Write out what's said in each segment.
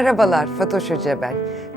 Merhabalar, Fatoş Hoca ben.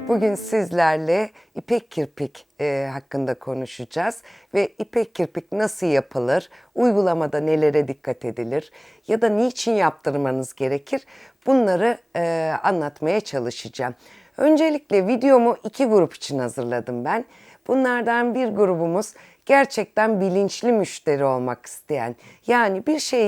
Bugün sizlerle ipek kirpik e, hakkında konuşacağız ve ipek kirpik nasıl yapılır, uygulamada nelere dikkat edilir ya da niçin yaptırmanız gerekir bunları e, anlatmaya çalışacağım. Öncelikle videomu iki grup için hazırladım ben. Bunlardan bir grubumuz gerçekten bilinçli müşteri olmak isteyen, yani bir şey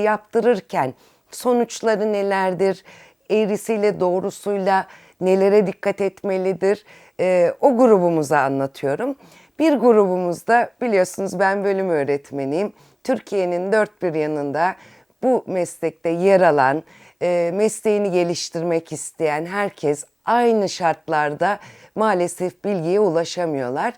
yaptırırken sonuçları nelerdir, eğrisiyle doğrusuyla nelere dikkat etmelidir Ee, o grubumuza anlatıyorum. Bir grubumuzda biliyorsunuz ben bölüm öğretmeniyim. Türkiye'nin dört bir yanında bu meslekte yer alan, e, mesleğini geliştirmek isteyen herkes aynı şartlarda maalesef bilgiye ulaşamıyorlar.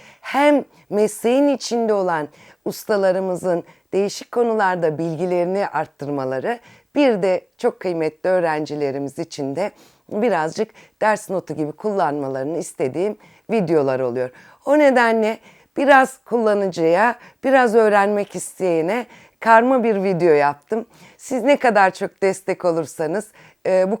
Hem mesleğin içinde olan ustalarımızın değişik konularda bilgilerini arttırmaları bir de çok kıymetli öğrencilerimiz için de birazcık ders notu gibi kullanmalarını istediğim videolar oluyor. O nedenle biraz kullanıcıya, biraz öğrenmek isteyene karma bir video yaptım. Siz ne kadar çok destek olursanız e, bu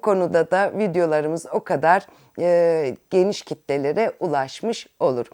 konuda da videolarımız o kadar e, geniş kitlelere ulaşmış olur.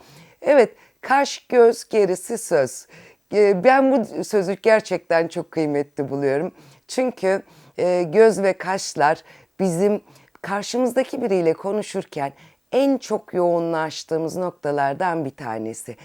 Evet, kaş göz gerisi söz. E, ben bu sözü gerçekten çok kıymetli buluyorum. Çünkü e, göz ve kaşlar bizim karşımızdaki biriyle konuşurken en çok yoğunlaştığımız noktalardan bir tanesi.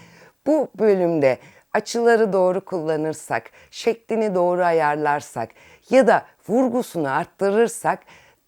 Bu bölümde açıları doğru kullanırsak, şeklini doğru ayarlarsak ya da vurgusunu arttırırsak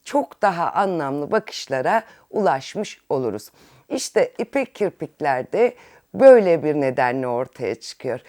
çok daha anlamlı bakışlara ulaşmış oluruz. İşte ipek kirpikler de böyle bir nedenle ortaya çıkıyor.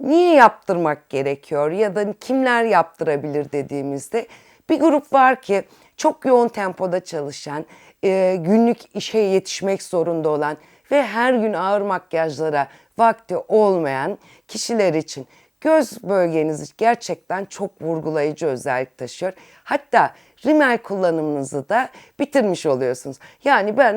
Niye yaptırmak gerekiyor ya da kimler yaptırabilir dediğimizde bir grup var ki çok yoğun tempoda çalışan, e, günlük işe yetişmek zorunda olan ve her gün ağır makyajlara vakti olmayan kişiler için göz bölgeniz gerçekten çok vurgulayıcı özellik taşıyor. Hatta rimel kullanımınızı da bitirmiş oluyorsunuz. Yani ben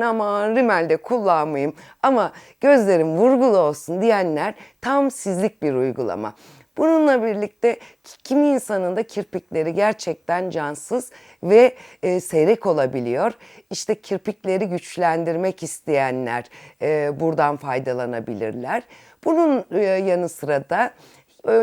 ama rimel de kullanmayayım ama gözlerim vurgulu olsun diyenler tam sizlik bir uygulama. Bununla birlikte kimi insanın da kirpikleri gerçekten cansız ve e, seyrek olabiliyor. İşte kirpikleri güçlendirmek isteyenler e, buradan faydalanabilirler. Bunun e, yanı sıra da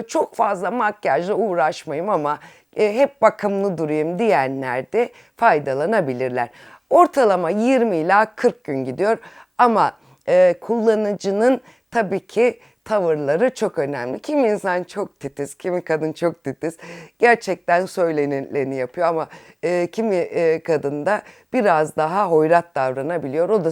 çok fazla makyajla uğraşmayayım ama e, hep bakımlı durayım diyenler de faydalanabilirler. Ortalama 20 ila 40 gün gidiyor ama e, kullanıcının tabii ki tavırları çok önemli. Kimi insan çok titiz, kimi kadın çok titiz. Gerçekten söylenileni yapıyor ama e, kimi e, kadın da biraz daha hoyrat davranabiliyor. O da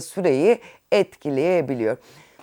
süreyi etkileyebiliyor.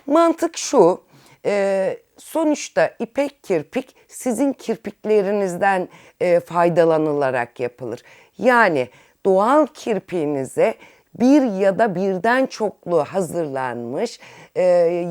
Mantık şu, e, sonuçta ipek kirpik sizin kirpiklerinizden e, faydalanılarak yapılır. Yani doğal kirpiğinize bir ya da birden çoklu hazırlanmış e,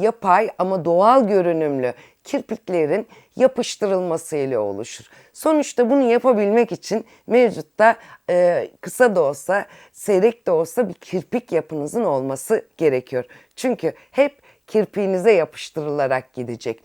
yapay ama doğal görünümlü kirpiklerin yapıştırılmasıyla oluşur. Sonuçta bunu yapabilmek için mevcutta e, kısa da olsa, seyrek de olsa bir kirpik yapınızın olması gerekiyor. Çünkü hep kirpiğinize yapıştırılarak gidecek.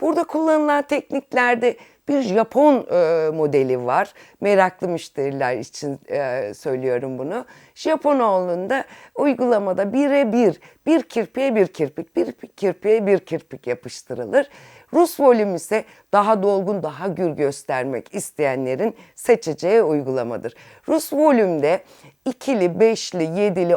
Burada kullanılan tekniklerde bir Japon e, modeli var. Meraklı müşteriler için e, söylüyorum bunu. Japon olduğunda uygulamada birebir bir kirpiğe bir kirpik, bir kirpiğe bir kirpik yapıştırılır. Rus volüm ise daha dolgun, daha gür göstermek isteyenlerin seçeceği uygulamadır. Rus volümde ikili, beşli, yedili,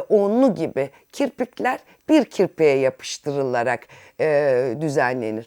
onlu gibi kirpikler bir kirpiğe yapıştırılarak e, düzenlenir.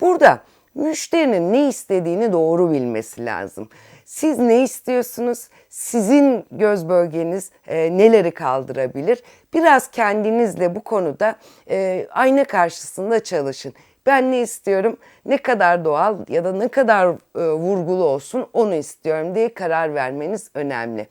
Burada müşterinin ne istediğini doğru bilmesi lazım. Siz ne istiyorsunuz? Sizin göz bölgeniz e, neleri kaldırabilir? Biraz kendinizle bu konuda e, ayna karşısında çalışın. Ben ne istiyorum? Ne kadar doğal ya da ne kadar e, vurgulu olsun onu istiyorum diye karar vermeniz önemli.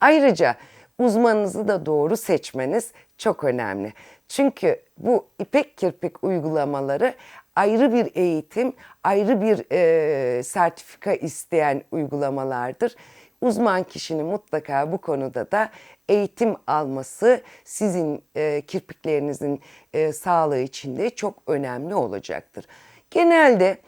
Ayrıca uzmanınızı da doğru seçmeniz çok önemli. Çünkü bu ipek kirpik uygulamaları ayrı bir eğitim, ayrı bir e, sertifika isteyen uygulamalardır. Uzman kişinin mutlaka bu konuda da eğitim alması sizin e, kirpiklerinizin e, sağlığı için de çok önemli olacaktır. Genelde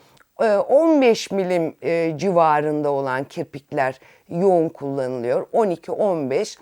15 e, milim e, civarında olan kirpikler yoğun kullanılıyor. 12-15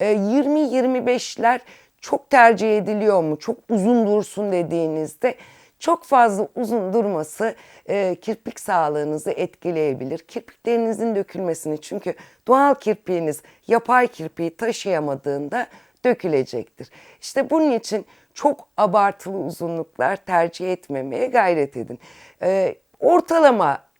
E, 20-25'ler çok tercih ediliyor mu? Çok uzun dursun dediğinizde çok fazla uzun durması e, kirpik sağlığınızı etkileyebilir. Kirpiklerinizin dökülmesini çünkü doğal kirpiğiniz yapay kirpiği taşıyamadığında dökülecektir. İşte bunun için çok abartılı uzunluklar tercih etmemeye gayret edin. E, ortalama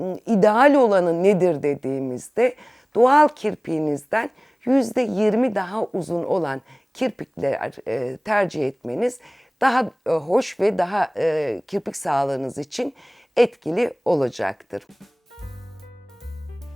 ım, ideal olanı nedir dediğimizde doğal kirpiğinizden %20 daha uzun olan kirpikler e, tercih etmeniz daha e, hoş ve daha e, kirpik sağlığınız için etkili olacaktır.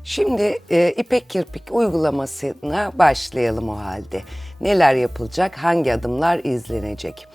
Şimdi e, ipek kirpik uygulamasına başlayalım o halde. Neler yapılacak, hangi adımlar izlenecek?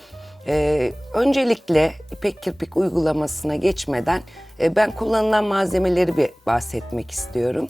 E, öncelikle ipek kirpik uygulamasına geçmeden e, ben kullanılan malzemeleri bir bahsetmek istiyorum.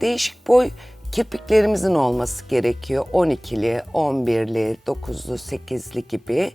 Değişik boy kirpiklerimizin olması gerekiyor. 12'li, 11'li, 9'lu, 8'li gibi.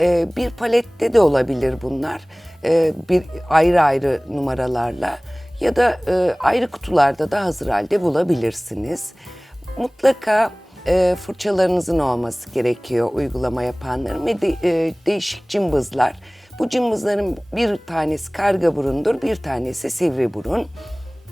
E, bir palette de olabilir bunlar. E, bir ayrı ayrı numaralarla ya da e, ayrı kutularda da hazır halde bulabilirsiniz. Mutlaka e, fırçalarınızın olması gerekiyor uygulama yapanların ve de, e, değişik cımbızlar. Bu cımbızların bir tanesi karga burundur, bir tanesi sivri burun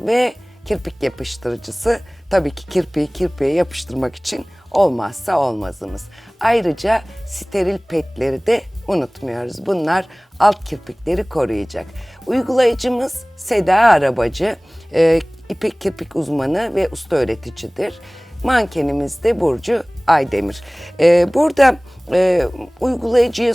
ve kirpik yapıştırıcısı. Tabii ki kirpiği kirpiğe yapıştırmak için olmazsa olmazımız. Ayrıca steril petleri de unutmuyoruz. Bunlar alt kirpikleri koruyacak. Uygulayıcımız Seda Arabacı, e, ipek kirpik uzmanı ve usta öğreticidir. Mankenimiz de Burcu Aydemir. E, burada e, uygulayıcıya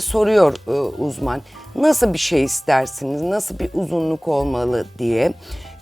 soruyor e, uzman. Nasıl bir şey istersiniz, nasıl bir uzunluk olmalı diye.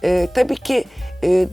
E, tabii ki e,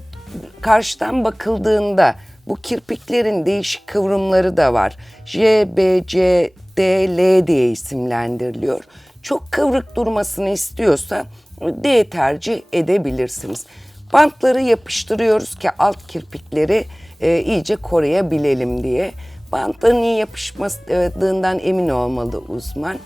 karşıdan bakıldığında bu kirpiklerin değişik kıvrımları da var. J, B, C, D, L diye isimlendiriliyor. Çok kıvrık durmasını istiyorsa D tercih edebilirsiniz. Bantları yapıştırıyoruz ki alt kirpikleri e, iyice koruyabilelim diye. Bantların iyi yapışmadığından emin olmalı uzman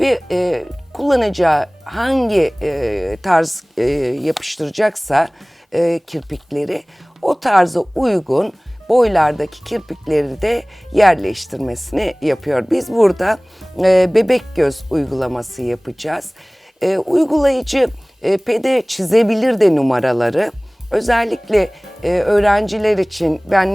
ve e, kullanacağı hangi e, tarz e, yapıştıracaksa e, kirpikleri o tarza uygun boylardaki kirpikleri de yerleştirmesini yapıyor. Biz burada e, bebek göz uygulaması yapacağız. E, uygulayıcı e, pede çizebilir de numaraları. Özellikle e, öğrenciler için ben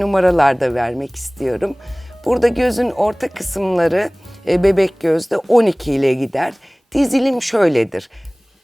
numaralar da vermek istiyorum. Burada gözün orta kısımları e, bebek gözde 12 ile gider. Dizilim şöyledir.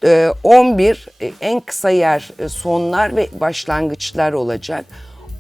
E, 11 e, en kısa yer e, sonlar ve başlangıçlar olacak.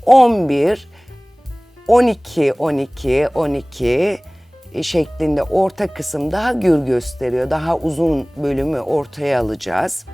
11, 12, 12, 12 e, şeklinde orta kısım daha gür gösteriyor. Daha uzun bölümü ortaya alacağız.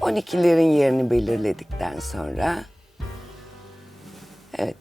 12'lerin yerini belirledikten sonra evet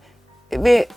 ve, ve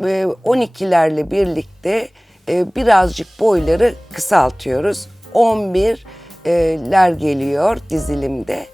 12'lerle birlikte e, birazcık boyları kısaltıyoruz. 11'ler geliyor dizilimde.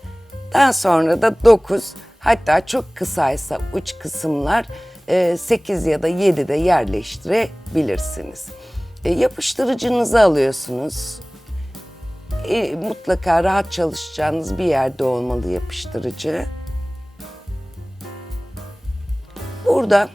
Daha sonra da 9 hatta çok kısaysa uç kısımlar e, 8 ya da 7'de yerleştirebilirsiniz. E, yapıştırıcınızı alıyorsunuz. E, mutlaka rahat çalışacağınız bir yerde olmalı yapıştırıcı. Burada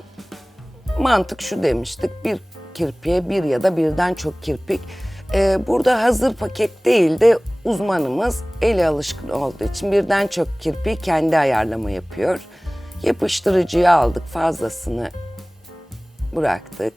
mantık şu demiştik. Bir kirpiğe bir ya da birden çok kirpik. Ee, burada hazır paket değil de uzmanımız eli alışkın olduğu için birden çok kirpiği kendi ayarlama yapıyor. Yapıştırıcıyı aldık fazlasını bıraktık.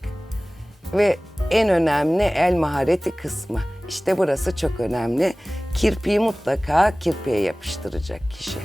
Ve en önemli el mahareti kısmı. İşte burası çok önemli. Kirpiği mutlaka kirpiğe yapıştıracak kişi.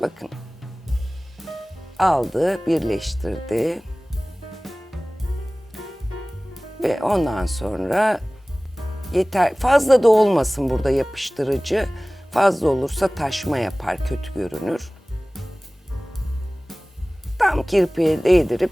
Bakın aldı, birleştirdi. Ve ondan sonra yeter fazla da olmasın burada yapıştırıcı. Fazla olursa taşma yapar, kötü görünür. Tam kirpiğe değdirip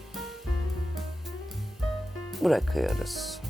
bırakıyoruz.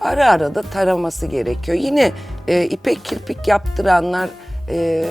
Ara ara da taraması gerekiyor. Yine e, ipek kirpik yaptıranlar e,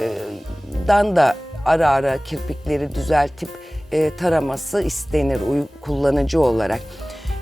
dan da ara ara kirpikleri düzeltip e, taraması istenir kullanıcı olarak.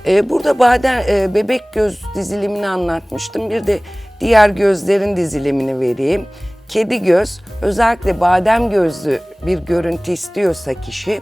E, burada badem, e, bebek göz dizilimini anlatmıştım. Bir de diğer gözlerin dizilimini vereyim. Kedi göz özellikle badem gözlü bir görüntü istiyorsa kişi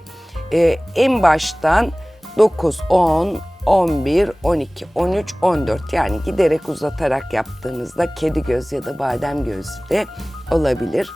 e, en baştan 9, 10, 11, 12, 13, 14 yani giderek uzatarak yaptığınızda kedi göz ya da badem gözü de olabilir.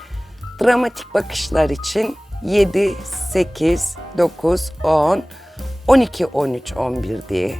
Dramatik bakışlar için 7, 8, 9, 10, 12, 13, 11 diye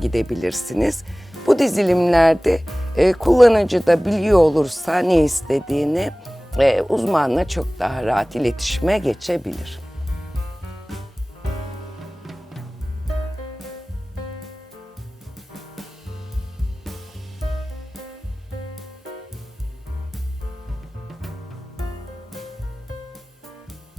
gidebilirsiniz. Bu dizilimlerde e, kullanıcı da biliyor olursa ne istediğini e, uzmanla çok daha rahat iletişime geçebilir.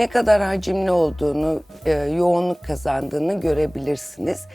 Ne kadar hacimli olduğunu, e, yoğunluk kazandığını görebilirsiniz.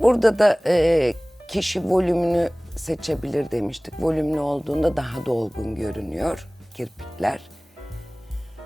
Burada da e, kişi volümünü seçebilir demiştik. Volümlü olduğunda daha dolgun görünüyor kirpikler.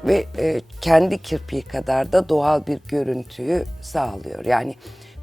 Ve e, kendi kirpiği kadar da doğal bir görüntüyü sağlıyor. Yani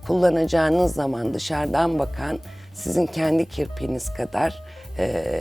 kullanacağınız zaman dışarıdan bakan sizin kendi kirpiğiniz kadar e,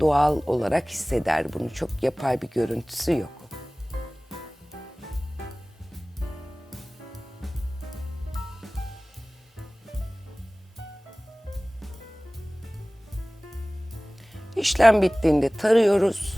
doğal olarak hisseder bunu. Çok yapay bir görüntüsü yok. İşlem bittiğinde tarıyoruz.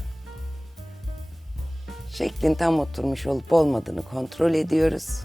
Şeklin tam oturmuş olup olmadığını kontrol ediyoruz.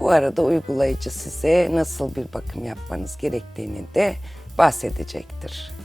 Bu arada uygulayıcı size nasıl bir bakım yapmanız gerektiğini de bahsedecektir.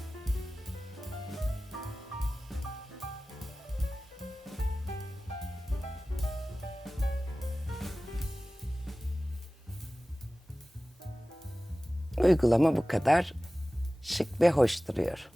Uygulama bu kadar şık ve hoş duruyor.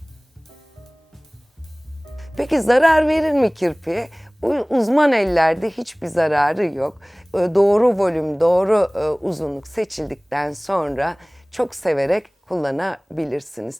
Peki zarar verir mi kirpiğe? U- Uzman ellerde hiçbir zararı yok. Ee, Doğru volüm, doğru e, uzunluk seçildikten sonra çok severek kullanabilirsiniz.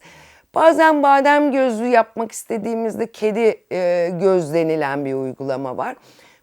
Bazen badem gözlü yapmak istediğimizde kedi e, göz denilen bir uygulama var.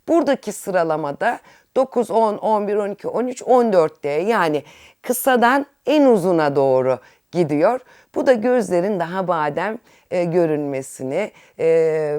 Buradaki sıralamada 9, 10, 11, 12, 13, 14 diye yani kısadan en uzuna doğru gidiyor. Bu da gözlerin daha badem e, görünmesini e,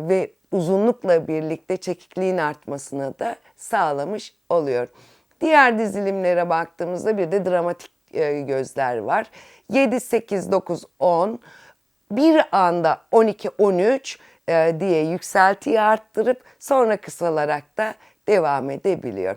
ve uzunlukla birlikte çekikliğin artmasını da sağlamış oluyor. Diğer dizilimlere baktığımızda bir de dramatik e, gözler var. 7, 8, 9, 10 bir anda 12, 13 e, diye yükseltiyi arttırıp sonra kısalarak da devam edebiliyor.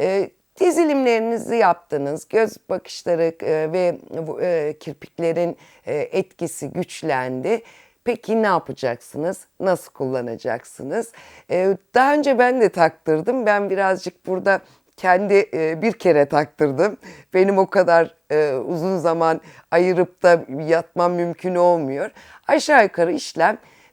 E, dizilimlerinizi yaptınız, göz bakışları e, ve e, kirpiklerin e, etkisi güçlendi. Peki ne yapacaksınız? Nasıl kullanacaksınız? E, daha önce ben de taktırdım. Ben birazcık burada kendi bir kere taktırdım. Benim o kadar uzun zaman ayırıp da yatmam mümkün olmuyor. Aşağı yukarı işlem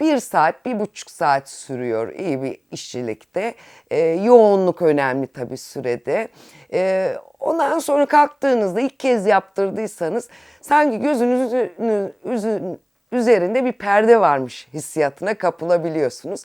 bir saat, bir buçuk saat sürüyor iyi bir işçilikte. E, yoğunluk önemli tabii sürede. E, ondan sonra kalktığınızda ilk kez yaptırdıysanız sanki gözünüzün üzerinde bir perde varmış hissiyatına kapılabiliyorsunuz.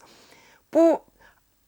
Bu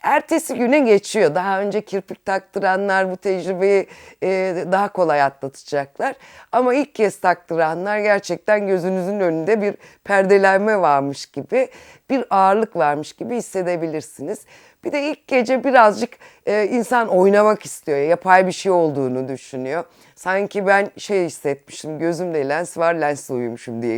ertesi güne geçiyor. Daha önce kirpik taktıranlar bu tecrübeyi e, daha kolay atlatacaklar. Ama ilk kez taktıranlar gerçekten gözünüzün önünde bir perdelenme varmış gibi, bir ağırlık varmış gibi hissedebilirsiniz. Bir de ilk gece birazcık e, insan oynamak istiyor. Yapay bir şey olduğunu düşünüyor. Sanki ben şey hissetmiştim, gözümde lens var, lensle uyumuşum diye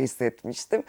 hissetmiştim.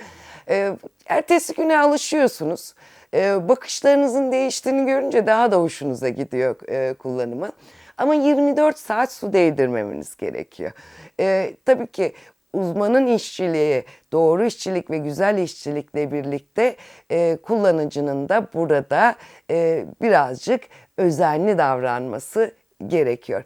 E, ertesi güne alışıyorsunuz. E, bakışlarınızın değiştiğini görünce daha da hoşunuza gidiyor e, kullanımı. Ama 24 saat su değdirmemeniz gerekiyor. E, tabii ki uzmanın işçiliği, doğru işçilik ve güzel işçilikle birlikte e, kullanıcının da burada e, birazcık özenli davranması gerekiyor.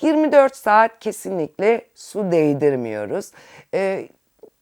24 saat kesinlikle su değdirmiyoruz. E,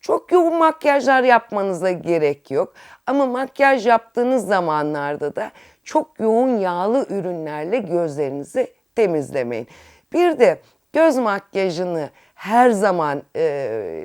çok yoğun makyajlar yapmanıza gerek yok. Ama makyaj yaptığınız zamanlarda da çok yoğun yağlı ürünlerle gözlerinizi temizlemeyin. Bir de göz makyajını her zaman e,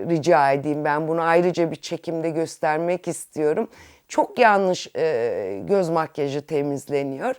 rica edeyim ben bunu ayrıca bir çekimde göstermek istiyorum. Çok yanlış e, göz makyajı temizleniyor.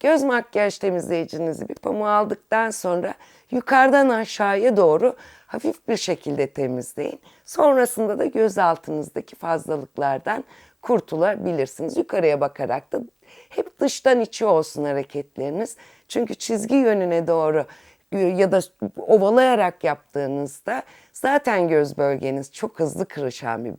Göz makyaj temizleyicinizi bir pamuğa aldıktan sonra yukarıdan aşağıya doğru hafif bir şekilde temizleyin. Sonrasında da göz altınızdaki fazlalıklardan kurtulabilirsiniz. Yukarıya bakarak da hep dıştan içi olsun hareketleriniz. Çünkü çizgi yönüne doğru ya da ovalayarak yaptığınızda zaten göz bölgeniz çok hızlı kırışan bir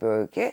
bölge.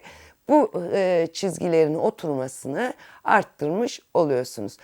Bu e, çizgilerin oturmasını arttırmış oluyorsunuz.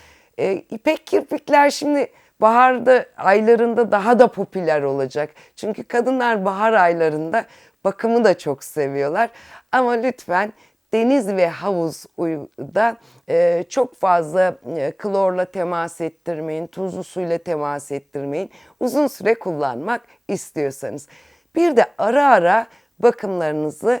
E, ipek kirpikler şimdi baharda aylarında daha da popüler olacak. Çünkü kadınlar bahar aylarında bakımı da çok seviyorlar. Ama lütfen deniz ve havuzda e, çok fazla e, klorla temas ettirmeyin, tuzlu suyla temas ettirmeyin. Uzun süre kullanmak istiyorsanız. Bir de ara ara bakımlarınızı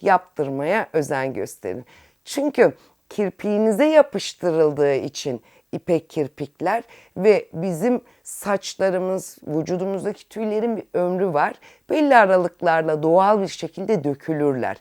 yaptırmaya özen gösterin. Çünkü kirpiğinize yapıştırıldığı için ipek kirpikler ve bizim saçlarımız, vücudumuzdaki tüylerin bir ömrü var. Belli aralıklarla doğal bir şekilde dökülürler.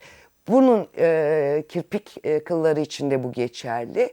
Bunun e, kirpik e, kılları için bu geçerli.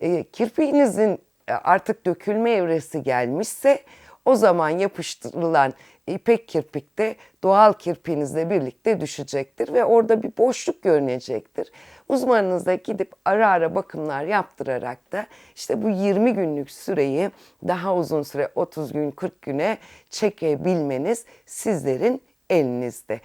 E, kirpiğinizin e, artık dökülme evresi gelmişse o zaman yapıştırılan ipek kirpik de doğal kirpiğinizle birlikte düşecektir ve orada bir boşluk görünecektir. Uzmanınıza gidip ara ara bakımlar yaptırarak da işte bu 20 günlük süreyi daha uzun süre 30 gün 40 güne çekebilmeniz sizlerin elinizde.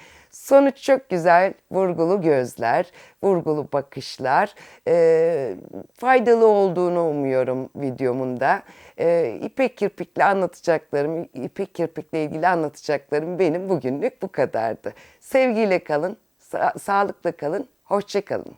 Sonuç çok güzel. Vurgulu gözler, vurgulu bakışlar. Ee, faydalı olduğunu umuyorum videomun da. Ee, İpek kirpikle anlatacaklarım, ipek kirpikle ilgili anlatacaklarım benim bugünlük bu kadardı. Sevgiyle kalın, sa- sağlıkla kalın, hoşça kalın.